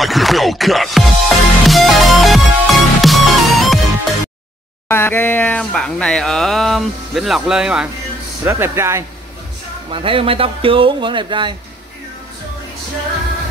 like a Hellcat. cái bạn này ở Vĩnh Lộc lên các bạn. Rất đẹp trai. Bạn thấy mái tóc chưa uống vẫn đẹp trai.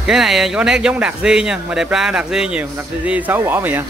Cái này có nét giống đặc di nha, mà đẹp trai đặc di nhiều. Đặc di xấu bỏ mày à.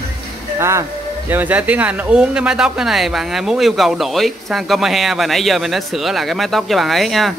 À giờ mình sẽ tiến hành uống cái mái tóc cái này. Bạn muốn yêu cầu đổi sang Comahair và nãy giờ mình đã sửa lại cái mái tóc cho bạn ấy nha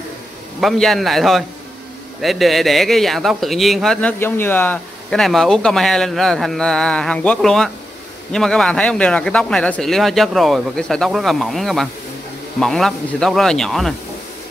bấm danh lại thôi. Để để để cái dạng tóc tự nhiên hết nước giống như cái này mà uống Comahair lên là thành à, Hàn Quốc luôn á. Nhưng mà các bạn thấy không? Điều là cái tóc này đã xử lý hóa chất rồi và cái sợi tóc rất là mỏng các bạn. Mỏng lắm sợi tóc rất là nhỏ nè.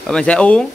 Và mình sẽ uống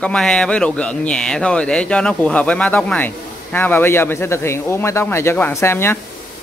Comahair với độ gợn nhẹ thôi để cho nó phù hợp với mái tóc này. Ha và bây giờ mình sẽ thực hiện uống mái tóc này cho các bạn xem nhé.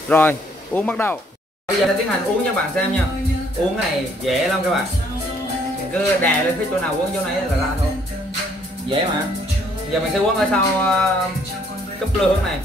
Rồi uống bắt đầu. Bây giờ sẽ tiến hành uống cho các bạn xem nha. Uống này dễ lắm các bạn. Mình cứ đè lên phía chỗ nào uống chỗ này là ra thôi. Dễ mà. Giờ mình sẽ uống ở sau uh, lơ hướng này.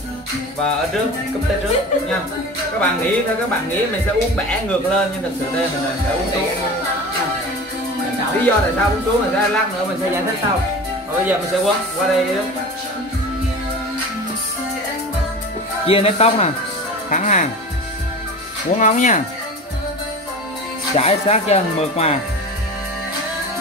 Và ở trước cúp tay trước nha. Các bạn nghĩ các bạn nghĩ mình sẽ uống bẻ ngược lên nhưng thực sự đây mình sẽ uống xuống lý do tại sao uống xuống mình sẽ lát nữa mình sẽ giải thích sau. Và bây giờ mình sẽ quấn qua đây. Chia nếp tóc nè thẳng hàng quấn ống nha. Chải sát chân mượt mà.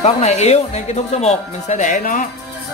Tóc này yếu nên cái thuốc số 1 mình sẽ để nó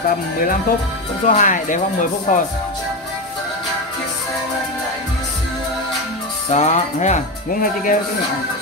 tầm 15 phút thuốc số 2 để khoảng 10 phút thôi đó, thấy à muốn hai chiếc keo cái nhỏ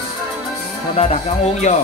sau đó đặt cái ống uống vô.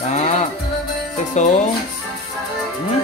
Đó. Sức xuống. Ừ.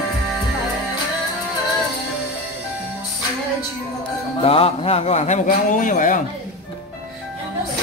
đó, thấy không? Các bạn thấy một cái ống uống như vậy không?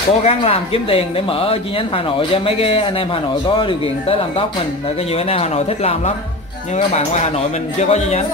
Cố gắng làm kiếm tiền để mở chi nhánh Hà Nội cho mấy cái anh em Hà Nội có điều kiện tới làm tóc mình. Tại cái nhiều anh em Hà Nội thích làm lắm. Nhưng các bạn ngoài Hà Nội mình chưa có chi nhánh.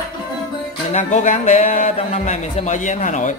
Mình đang cố gắng để trong năm này mình sẽ mở chi nhánh Hà Nội.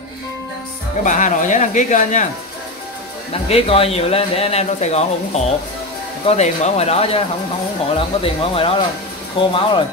Các bạn Hà Nội nhớ đăng ký kênh nha đăng ký coi nhiều lên để anh em trong Sài Gòn ủng hộ. Có tiền mở ngoài đó chứ, không không ủng hộ là không có tiền mở ngoài đó đâu. Khô máu rồi.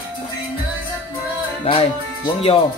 Đây, quấn vô.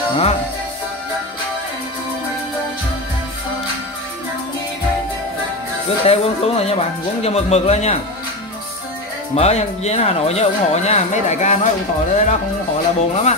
Đó. Cứ theo quấn xuống rồi nha bạn, quấn cho mực mực lên nha. Mở với Hà Nội nhớ ủng hộ nha. Mấy đại ca nói ủng hộ đấy đó không ủng hộ là buồn lắm á.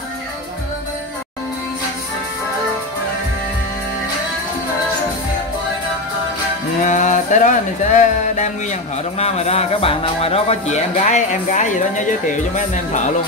À, tới đó mình sẽ đem nguyên dàn thợ trong nam rồi ra các bạn nào ngoài đó có chị em gái em gái gì đó nhớ giới thiệu cho mấy anh em thợ luôn.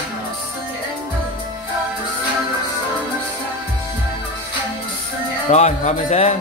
Rồi và mình sẽ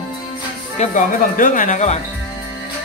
kép còn cái phần trước này nè các bạn.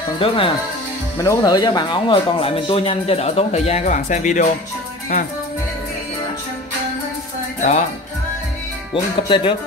Phần trước nè mình uống thử cho bạn ống thôi còn lại mình tua nhanh cho đỡ tốn thời gian các bạn xem video. Ha. Đó. Quấn cấp tay trước.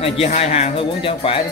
Này chia hai hàng thôi quấn cho khỏe đi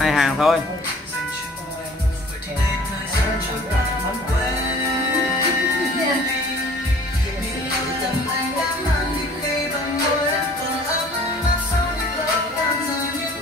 hai hàng thôi.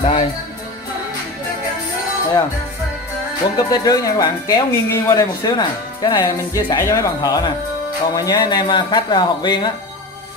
Đây. Thấy không? Quân cấp tới trước nha các bạn. Kéo nghiêng nghiêng qua đây một xíu nè. Cái này mình chia sẻ cho mấy bạn thợ nè. Còn mà nhớ anh em à, khách à, học viên á.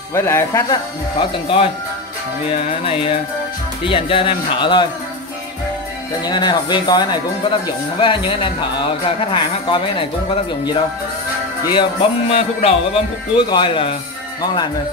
Với lại khách á khỏi cần coi. Vì à, cái này chỉ dành cho anh em thợ thôi cho những anh em học viên coi cái này cũng có tác dụng với những anh em thợ khách hàng coi mấy cái này cũng có tác dụng gì đâu. Chỉ ờ, bấm ờ, khúc đầu với bấm khúc cuối coi là ngon lành rồi.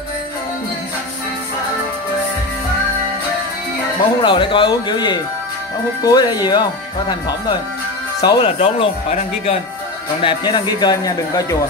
Bấm khúc đầu để coi uống kiểu gì. Bấm khúc cuối để gì không? Có thành phẩm thôi. Xấu là trốn luôn, phải đăng ký kênh. Còn đẹp nhớ đăng ký kênh nha, đừng coi chùa.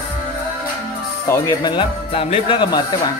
Tội nghiệp mình lắm, làm clip rất là mệt các bạn.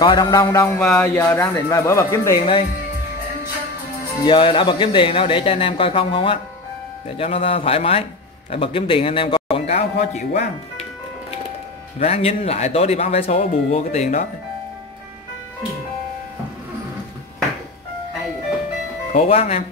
Coi đông đông đông và giờ đang định vài bữa bập kiếm tiền đi giờ đã bật kiếm tiền đâu để cho anh em coi không không á. Để cho nó thoải mái. Tại bật kiếm tiền anh em coi quảng cáo khó chịu quá. Ráng nhín lại tối đi bán vé số bù vô cái tiền đó. Khổ quá anh em.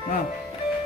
Đúng không?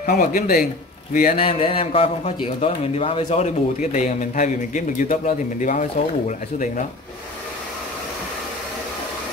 Không bật kiếm tiền. Vì anh em để anh em coi không khó chịu tối mình đi bán vé số để bù cái tiền mình thay vì mình kiếm được youtube đó thì mình đi bán vé số bù lại số tiền đó.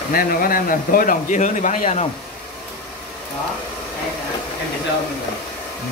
Anh em nào có anh em là tối đồng chí hướng đi bán cho anh không? Đó em chị sơn rồi. Ừ.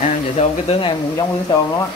em vậy sao cái tướng em cũng giống tướng sơn à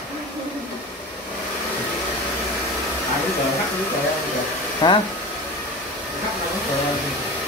cờ em kìa. Hả?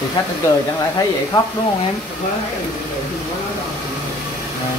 Thì khách nó cười chẳng lẽ thấy vậy khóc đúng không em? À.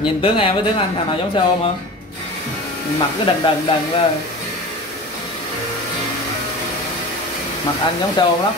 nhìn tướng em với tướng anh thằng nào giống xe ôm hơn mặt cứ đần đần đần lên mặt anh giống xe ôm lắm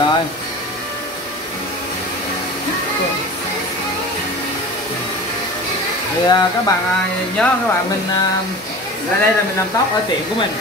đây thì à, các bạn à, nhớ các bạn mình à, ra đây là mình làm tóc ở tiệm của mình.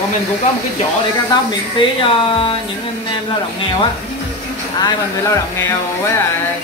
Còn mình cũng có một cái chỗ để cắt tóc miễn phí cho những anh em lao động nghèo á. Ai mà người lao động nghèo với lại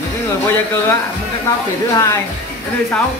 những cái người vô gia cư á muốn cắt tóc thì thứ hai đến thứ sáu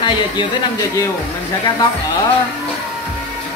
2 giờ chiều tới 5 giờ chiều mình sẽ cắt tóc ở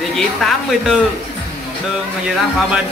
địa chỉ 84 đường Nhà Tăng Hòa Bình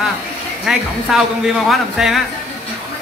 à, ngay cổng sau công viên văn hóa Đầm Sen á.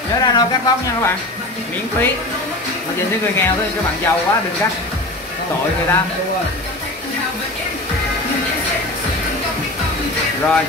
Nhớ ra đâu cắt tóc nha các bạn. Miễn phí. Mà dành cho người nghèo thôi các bạn giàu quá đừng cắt. Tội người ta. Rồi.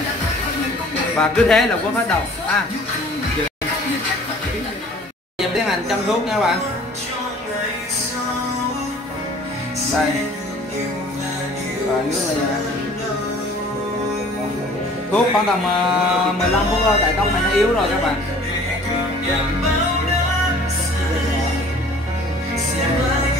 Và cứ thế là quân bắt đầu. À. Em tiến hành chăm thuốc nha các bạn. Đây. Và nước là thuốc, khoảng tầm ờ, 15 phút thôi, tại tóc này nó yếu rồi các bạn.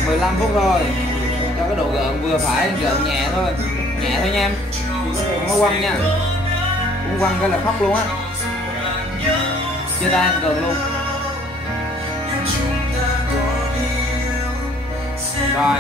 mười lăm phút thôi, cho cái độ gợn vừa phải, gợn nhẹ thôi nhẹ thôi nha em. Không có quăng nha. Cũng quăng cái là khóc luôn á. Chia tay anh gần luôn. Rồi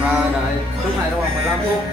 và đợi, lúc này đâu còn 15 phút.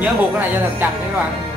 Nhớ buộc cái này cho thật chặt nha các bạn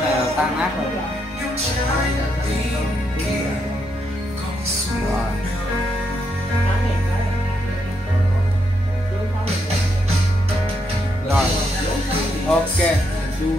này là tan nát rồi. Rồi. ok.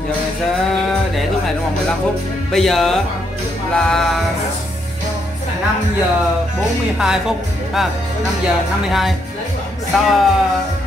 Giờ mình sẽ để thuốc này trong vòng 15 phút. Bây giờ là 5 giờ 42 phút. Ha 5 giờ 52 sau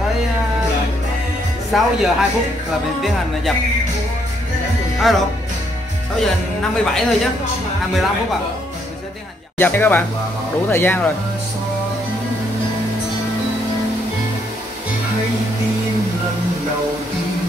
tới 6 giờ 2 phút là mình tiến hành dập. À rồi 6 giờ 57 thôi chứ 25 phút à? Mình sẽ tiến hành dập, dập nha các bạn đủ thời gian rồi.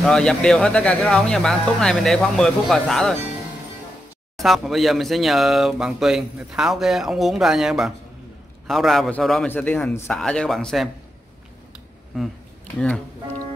Rồi dập đều hết tất cả các ống nha bạn. Thuốc này mình để khoảng 10 phút và xả thôi. Xong và bây giờ mình sẽ nhờ bạn Tuyền để tháo cái ống uống ra nha các bạn. Tháo ra và sau đó mình sẽ tiến hành xả cho các bạn xem. Ừ. yeah.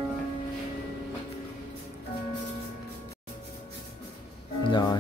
Rồi.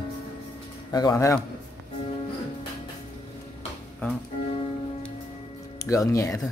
Đây các bạn thấy không? Đó. Gợn nhẹ thôi.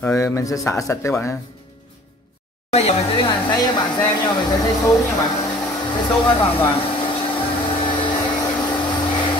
Rồi mình sẽ xả sạch các bạn nha. Bây giờ mình sẽ tiến hành sấy các bạn xem nha, mình sẽ sấy xuống nha bạn. Sấy xuống hết hoàn toàn.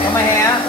Có mai he á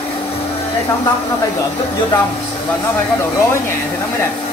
cái sóng tóc nó phải gợn chút vô trong và nó phải có độ rối nhẹ thì nó mới đẹp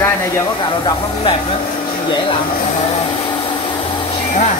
ra này giờ có cả đồ trọc nó cũng đẹp nữa. Dễ làm. Ha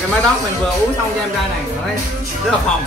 cái mái tóc mình vừa uống xong cho em trai này thấy rất là phòng.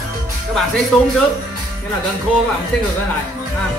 Các bạn sẽ xuống trước nghĩa là gần khô các bạn sẽ ngược lại. Ha.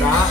Đó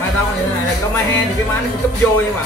mái tóc như thế này có mái he thì cái máy nó cúp vô nhưng mà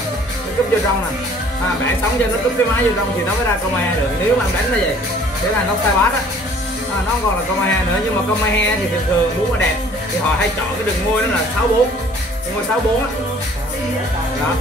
nó cúp vô trong nè. À, bạn sống cho nó cúp cái máy vô trong thì nó mới ra con he được. Nếu bạn đánh nó vậy thế là nó sai bát á. À, nó còn là con he nữa nhưng mà con he thì thường thường muốn mà đẹp thì họ hay chọn cái đường môi nó là 64 đường môi 64 á. Đó.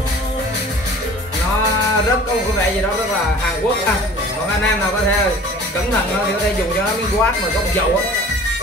Nó rất có một vẻ gì đó rất là Hàn Quốc. Ha còn anh em nào có thể cẩn thận thì có thể dùng cho nó miếng quát mà gốc dầu á.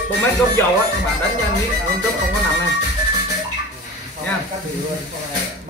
Một mấy gốc dầu á các bạn đánh cho miếng à, không trúc không có nằm nha.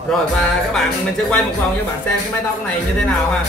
Rồi, và các bạn, mình sẽ quay một vòng cho bạn xem cái mái tóc này như thế nào ha.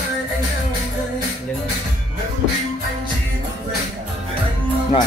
Rồi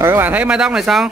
rồi, các bạn thấy mái tóc này sao?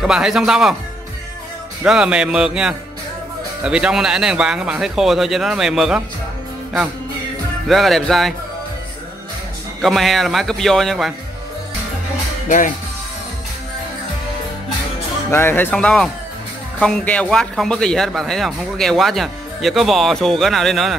Các bạn thấy xong tóc không? Rất là mềm mượt nha. Tại vì trong nãy đèn vàng các bạn thấy khô thôi cho nó mềm mượt lắm. Thấy không? Rất là đẹp dai. Con he là máy cúp vô nha các bạn đây. Đây, thấy xong tóc không? Không keo quát, không bất kỳ gì hết, bạn thấy không? Không có keo quát nha. Giờ có vò xù cái nào đi nữa nè.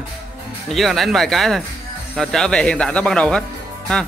Chỉ cần đánh vài cái thôi, là trở về hiện tại tới ban đầu hết, ha.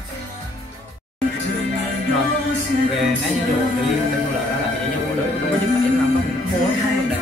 Về nãy giờ tự nhiên tên thu lợi đó là cái vụ lợi không có dính vào cái nằm nó khô hết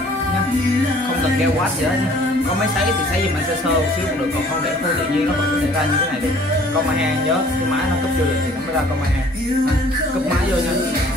không cần keo quát gì hết có máy sấy thì sấy giùm anh sơ sơ một xíu cũng được còn không để khô tự nhiên nó vẫn có thể ra như thế này được. Con mai hang nhớ cái máy nó cấp vô vậy thì nó mới ra con mai hang. À, cấp máy vô nha.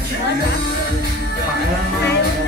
Nhưng mà nó, nó,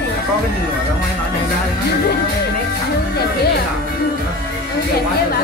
nó có cái nhựa ra. Ngoài nó đem ra. Thì nó cái nét sẵn nó quát thì cái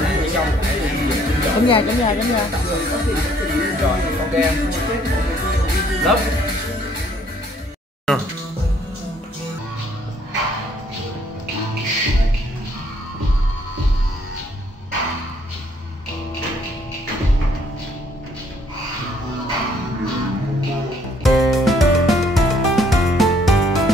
này chỉ trong Chấm ra, chấm ra, chấm ra. rồi ok